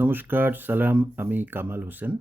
নমস্কার, সালাম, আমি কামাল হোসেন।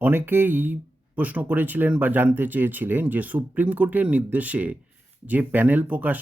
অনেকেই প্রশ্ন করেছিলেন বা জানতে চেয়েছিলেন যে সুপ্রিম কোর্টের নির্দেশে যে প্যানেল প্রকাশ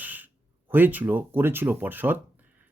হয়েছিল, করেছিল পর্ষদ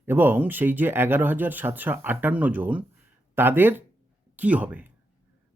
এবং সেই যে এগারো হাজার সাতশো আটান্ন জন, তাদের কি হবে?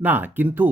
না, কিন্তু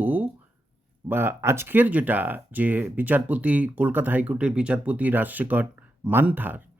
বা আজকের যেটা যে বিচারপতি, কলকাতা হাইকোর্টের বিচারপতি রাজশেখর মান্থার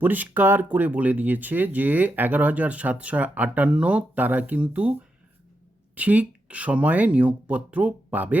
পরিষ্কার করে বলে দিয়েছে যে এগারো হাজার সাতশো আটান্ন তারা কিন্তু ঠিক সময়ে নিয়োগপত্র পাবে,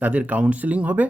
তাদের কাউন্সেলিং হবে।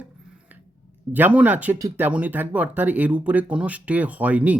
যেমন আছে ঠিক তেমনই থাকবে, অর্থাৎ এর উপরে কোনো স্টে হয়নি।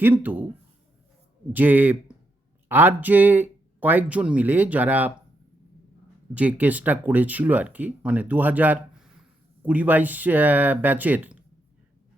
কিন্তু যে আর যে কয়েকজন মিলে যারা যে কেসটা করেছিল আর কি মানে দু হাজার কুড়ি বাইশ ব্যাচের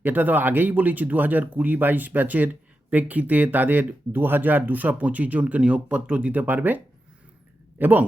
এটা তো আগেই বলেছি দু হাজার কুড়ি বাইশ ব্যাচের প্রেক্ষিতে তাদের দু হাজার দুশো পঁচিশ জনকে নিয়োগপত্র দিতে পারবে। এবং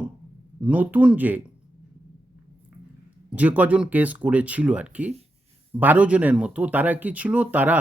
নতুন যে যে কজন কেস করেছিল আর কি, বারো জনের মতো, তারা কি ছিল? তারা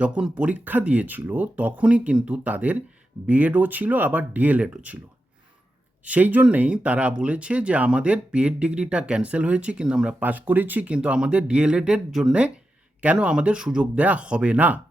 যখন পরীক্ষা দিয়েছিল, তখনই কিন্তু তাদের বিএডও ছিল, আবার ডিএলএডও ছিল। সেই জন্যেই তারা বলেছে যে, আমাদের পিএড ডিগ্রিটা ক্যান্সেল হয়েছে, কিন্তু আমরা পাস করেছি, কিন্তু আমাদের ডিএলএডের জন্যে কেন আমাদের সুযোগ দেয়া হবে না?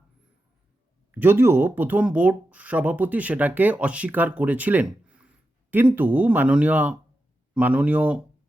যদিও প্রথম বোর্ড সভাপতি সেটাকে অস্বীকার করেছিলেন। কিন্তু মাননীয় মাননীয়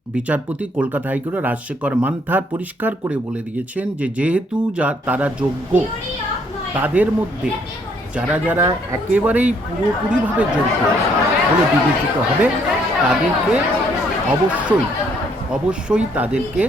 বিচারপতি কলকাতা হাইকোর্টের রাজশেখর মান্থার পরিষ্কার করে বলে দিয়েছেন যে যেহেতু যা, তারা যোগ্য, তাদের মধ্যে যারা যারা একেবারেই পুরোপুরিভাবে যোগ্য বলে বিবেচিত হবে, তাদেরকে অবশ্যই অবশ্যই তাদেরকে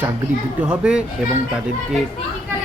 চাকরি দিতে হবে এবং তাদেরকে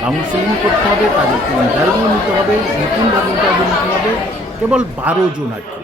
কাউন্সেলিং করতে হবে, তাদেরকে ইন্টারভিউ নিতে হবে নতুনভাবে ইন্টারভিউ নিতে হবে, কেবল বারো জন আর কি।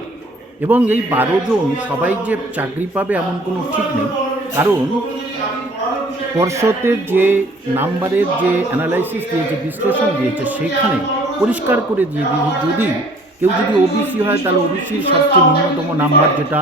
এবং এই বারো জন সবাই যে চাকরি পাবে এমন কোনো ঠিক নেই। কারণ পর্ষদের যে নাম্বারের যে অ্যানালাইসিস দিয়েছে বিশ্লেষণ দিয়েছে, সেখানে পরিষ্কার করে দিয়ে দিয়ে যদি কেউ যদি ওবিসি হয়, তাহলে ওবিসির সবচেয়ে ন্যূনতম নাম্বার যেটা,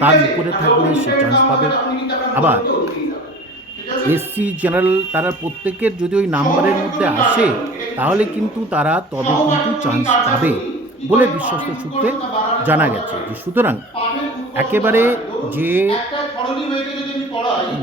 তার উপরে থাকলে সে চান্স পাবে। আবার এসসি জেনারেল তারা প্রত্যেকের যদি ওই নাম্বারের মধ্যে আসে, তাহলে কিন্তু তারা তবে কিন্তু চান্স পাবে বলে বিশ্বস্ত সূত্রে জানা গেছে যে সুতরাং একেবারে যে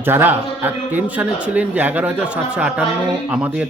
যারা এক টেনশানে ছিলেন যে এগারো হাজার সাতশো আটান্ন আমাদের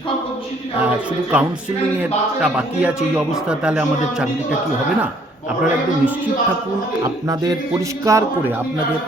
শুধু কাউন্সিলিংয়েরটা বাকি আছে এই অবস্থা, তাহলে আমাদের চাকরিটা কি হবে না? আপনারা একদম নিশ্চিত থাকুন, আপনাদের পরিষ্কার করে, আপনাদের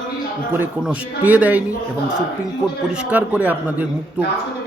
উপরে কোনো স্টে দেয়নি এবং সুপ্রিম কোর্ট পরিষ্কার করে আপনাদের মুক্ত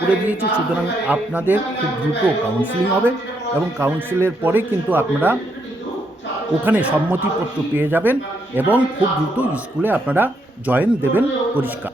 করে দিয়েছে। সুতরাং আপনাদের খুব দ্রুত কাউন্সিলিং হবে এবং কাউন্সিলের পরে কিন্তু আপনারা ওখানে সম্মতিপত্র পেয়ে যাবেন এবং খুব দ্রুত স্কুলে আপনারা জয়েন দেবেন পরিষ্কার।